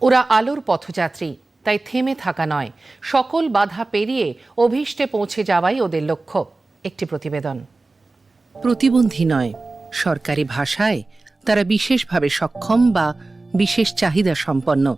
ওরা আলোর পথযাত্রী, তাই থেমে থাকা নয়। সকল বাধা পেরিয়ে অভীষ্টে পৌঁছে যাওয়াই ওদের লক্ষ্য। একটি প্রতিবেদন। প্রতিবন্ধী নয়, সরকারি ভাষায় তারা বিশেষভাবে সক্ষম বা বিশেষ চাহিদা সম্পন্ন।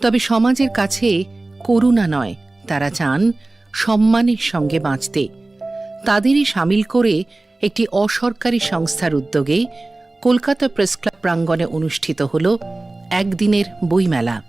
তবে সমাজের কাছে করুণা নয়, তারা চান সম্মানের সঙ্গে বাঁচতে। তাদেরই সামিল করে একটি অসরকারি সংস্থার উদ্যোগে কলকাতা প্রেস ক্লাব প্রাঙ্গণে অনুষ্ঠিত হল একদিনের বইমেলা।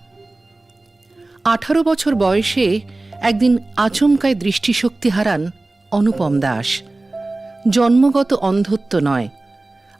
আঠারো বছর বয়সে একদিন আচমকায় দৃষ্টিশক্তি হারান অনুপম দাস। জন্মগত অন্ধত্ব নয়।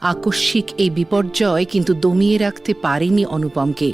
আকস্মিক এই বিপর্যয় কিন্তু দমিয়ে রাখতে পারেনি অনুপমকে।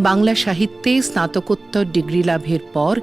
বাংলা সাহিত্যে স্নাতকোত্তর ডিগ্রি লাভের পর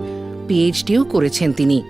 পিএইচডিও করেছেন তিনি।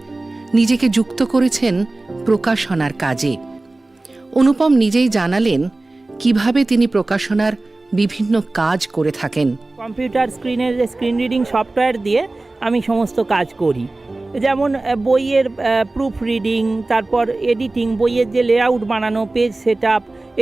নিজেকে যুক্ত করেছেন প্রকাশনার কাজে। অনুপম নিজেই জানালেন, কীভাবে তিনি প্রকাশনার বিভিন্ন কাজ করে থাকেন। কম্পিউটার স্ক্রিনের স্ক্রিন রিডিং সফটওয়্যার দিয়ে আমি সমস্ত কাজ করি। যেমন বইয়ের প্রুফ রিডিং তারপর এডিটিং বইয়ের যে লেআউট বানানো পেজ সেট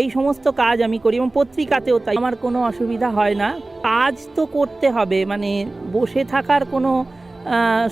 এই সমস্ত কাজ আমি করি এবং পত্রিকাতেও তাই। আমার কোনো অসুবিধা হয় না। কাজ তো করতে হবে মানে বসে থাকার কোনো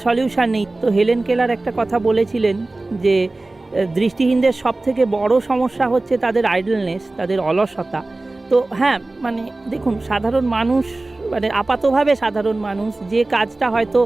সলিউশন নেই। তো হেলেন কেলার একটা কথা বলেছিলেন যে দৃষ্টিহীনদের সব থেকে বড় সমস্যা হচ্ছে তাদের আইডলনেস তাদের অলসতা। তো হ্যাঁ মানে দেখুন, সাধারণ মানুষ মানে আপাতভাবে সাধারণ মানুষ যে কাজটা হয়তো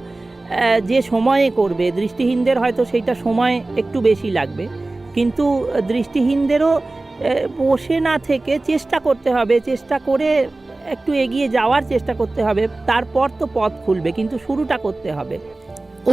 যে সময়ে করবে, দৃষ্টিহীনদের হয়তো সেইটা সময় একটু বেশি লাগবে। কিন্তু দৃষ্টিহীনদেরও বসে না থেকে চেষ্টা করতে হবে, চেষ্টা করে একটু এগিয়ে যাওয়ার চেষ্টা করতে হবে, তারপর তো পথ খুলবে, কিন্তু শুরুটা করতে হবে।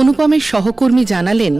অনুপমের সহকর্মী জানালেন,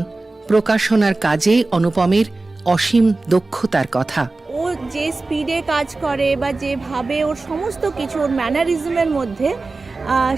প্রকাশনার কাজে অনুপমের অসীম দক্ষতার কথা। যে স্পিডে কাজ করে বা যেভাবে ওর সমস্ত কিছু, ওর ম্যানারিজমের মধ্যে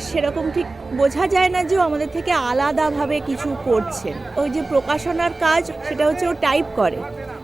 সেরকম ঠিক বোঝা যায় না যে ও আমাদের থেকে আলাদাভাবে কিছু করছে। ওই যে প্রকাশনার কাজ, সেটা হচ্ছে ও টাইপ করে।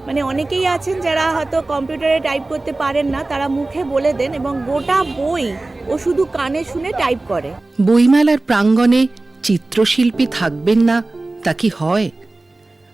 মানে অনেকেই আছেন যারা হয়তো কম্পিউটারে টাইপ করতে পারেন না, তারা মুখে বলে দেন এবং গোটা বই ও শুধু কানে শুনে টাইপ করে। বইমেলার প্রাঙ্গণে চিত্রশিল্পী থাকবেন না, তা কি হয়?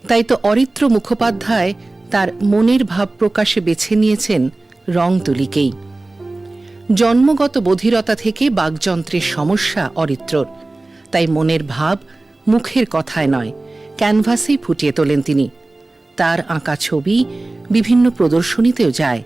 তাই তো অরিত্র মুখোপাধ্যায় তার মনের ভাব প্রকাশে বেছে নিয়েছেন রং তুলিকেই জন্মগত বধিরতা থেকে বাগযন্ত্রের সমস্যা অরিত্রর। তাই মনের ভাব মুখের কথায় নয়, ক্যানভাসেই ফুটিয়ে তোলেন তিনি। তার আঁকা ছবি বিভিন্ন প্রদর্শনীতেও যায়।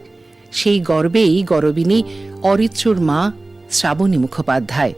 সেই গর্বেই গরবিনী অরিত্রর মা শ্রাবণী মুখোপাধ্যায়।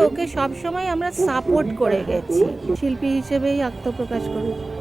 ওকে সবসময় আমরা সাপোর্ট করে গেছি। শিল্পী হিসেবেই আত্মপ্রকাশ করি।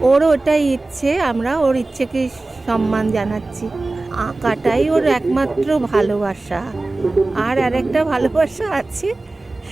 ওর ওটাই ইচ্ছে, আমরা ওর ইচ্ছেকে সম্মান জানাচ্ছি। আঁকাটাই ওর একমাত্র ভালোবাসা। আর আরেকটা ভালোবাসা আছে,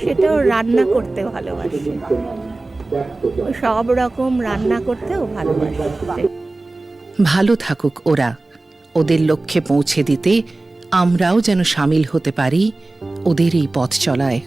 সেটা ওর রান্না করতে ভালোবাসে। সব রকম রান্না করতেও ভালোবাসে। ভালো থাকুক ওরা। ওদের লক্ষ্যে পৌঁছে দিতে আমরাও যেন সামিল হতে পারি ওদের এই পথ চলায়।